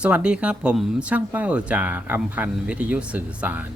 สวัสดีครับผมช่างเป้าจากอัมพันธ์วิทยุสื่อสาร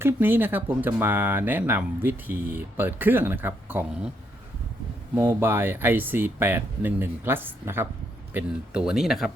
คลิปนี้นะครับผมจะมาแนะนำวิธีเปิดเครื่องนะครับของ Mobile IC 811 Plus นะครับเป็นตัวนี้นะครับ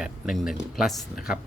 811 Plus นะครับ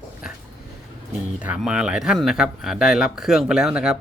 มีถามมาหลายท่านนะครับได้รับเครื่องไปแล้วนะครับ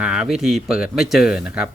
หาวิธีเปิดไม่เจอนะครับ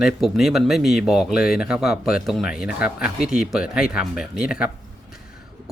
ในปุ่มนี้มันไม่มีบอกเลยนะครับว่าเปิดตรงไหนนะครับวิธีเปิดให้ทำแบบนี้นะครับ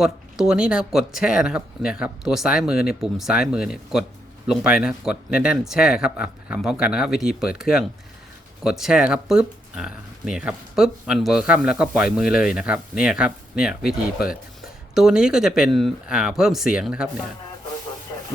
กดตัวนี้นะครับกดแช่นะครับเนี่ยครับตัวซ้ายมือเนี่ยปุ่มซ้ายมือเนี่ยกดลงไปนะกดแน่นๆแช่ครับอะทำพร้อมกันนะครับ วิธีเปิดเครื่องกดแช่ครับปุ๊บอ่าเนี่ยครับปุ๊บมันเวอร์คัมแล้วก็ปล่อยมือเลยนะครับเนี่ยครับเนี่ยวิธีเปิด ตัวนี้ก็จะเป็นอ่าเพิ่มเสียงนะครับเนี่ย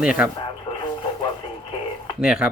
นี่ครับสามศูนย์หนึ่งหกวันสี่เขตเนี่ยครับ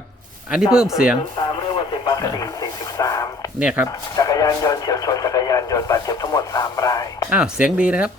อันนี้เพิ่มเสียงสามเรื่องวันสิบบางกะดีสี่สิบสามเนี่ยครับจักรยานยนต์เฉียวชนจักรยานยนต์บาดเจ็บทั้งหมดสามรายอ้าวเสียงดีนะครับ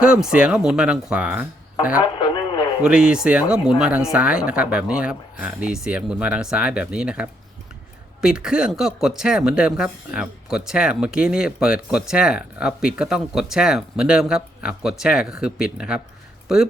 เพิ่มเสียงก็หมุนมาทางขวานะครับรีเสียงก็หมุนมาทางซ้ายนะครับ แบบนี้ครับอ่ารีเสียงหมุนมาทางซ้ายแบบนี้นะครับ ปิดเครื่องก็กดแช่เหมือนเดิมครับอ่ากดแช่เมื่อกี้นี้เปิดกดแช่เอาปิดก็ต้องกดแช่เหมือนเดิมครับอ่ากดแช่ก็คือปิดนะครับปุ๊บ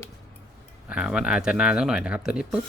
อ่ามันอาจจะนานสักหน่อยนะครับ ตัวนี้ปุ๊บ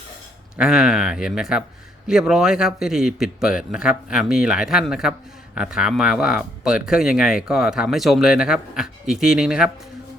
อ่าเห็นไหมครับ เรียบร้อยครับวิธีปิดเปิดนะครับอ่ามีหลายท่านนะครับอ่าถามมาว่าเปิดเครื่องยังไงก็ทำให้ชมเลยนะครับอะอีกทีหนึ่งนะครับ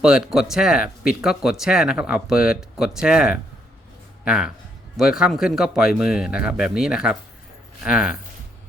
เปิดกดแช่ ปิดก็กดแช่นะครับ เอาเปิดกดแช่อ่าเวอร์คัมขึ้นก็ปล่อยมือนะครับ แบบนี้นะครับอ่า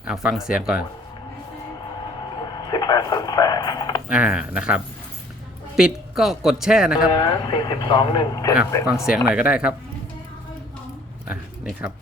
เอาฟังเสียงก่อนสิบแปดศูนย์แปดอ่านะครับ ปิดก็กดแช่นะครับสี่สิบสองหนึ่งเจ็ดอะเจ็ดฟังเสียงหน่อยก็ได้ครับอะนี่ครับ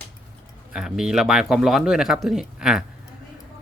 อ่ามีระบายความร้อนด้วยนะครับตัวนี้อะ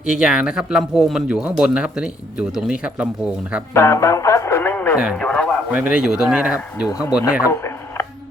อีกอย่างนะครับลำโพงมันอยู่ข้างบนนะครับตัวนี้อยู่ตรงนี้ครับลำโพงนะครับตามบางพัดศูนย์หนึ่งหนึ่งอ่าอยู่ระหว่างไม่ไม่ได้อยู่ตรงนี้นะครับ อยู่ข้างบนเนี่ยครับ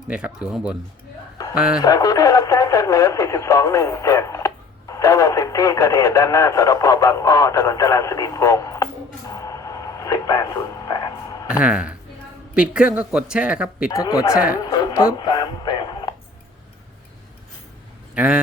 นี่ครับอยู่ข้างบนอ่าสายกรุงเทพรับแจ้งจากเหนือสี่สิบสองหนึ่งเจ็ดเจ้าหน้าที่ที่เกิดเหตุด้านหน้าสรพบางอ้อถนนจรัญสนิทวงศ์สิบแปดศูนย์แปดอ่าปิดเครื่องก็กดแช่ครับ ปิดก็กดแช่ปุ๊บสามแปด อ่า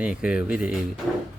นี่คือวิธี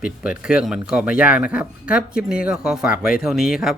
ปิดเปิดเครื่องมันก็ไม่ยากนะครับ ครับ คลิปนี้ก็ขอฝากไว้เท่านี้ครับ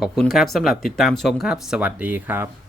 ขอบคุณครับสำหรับติดตามชมครับ สวัสดีครับ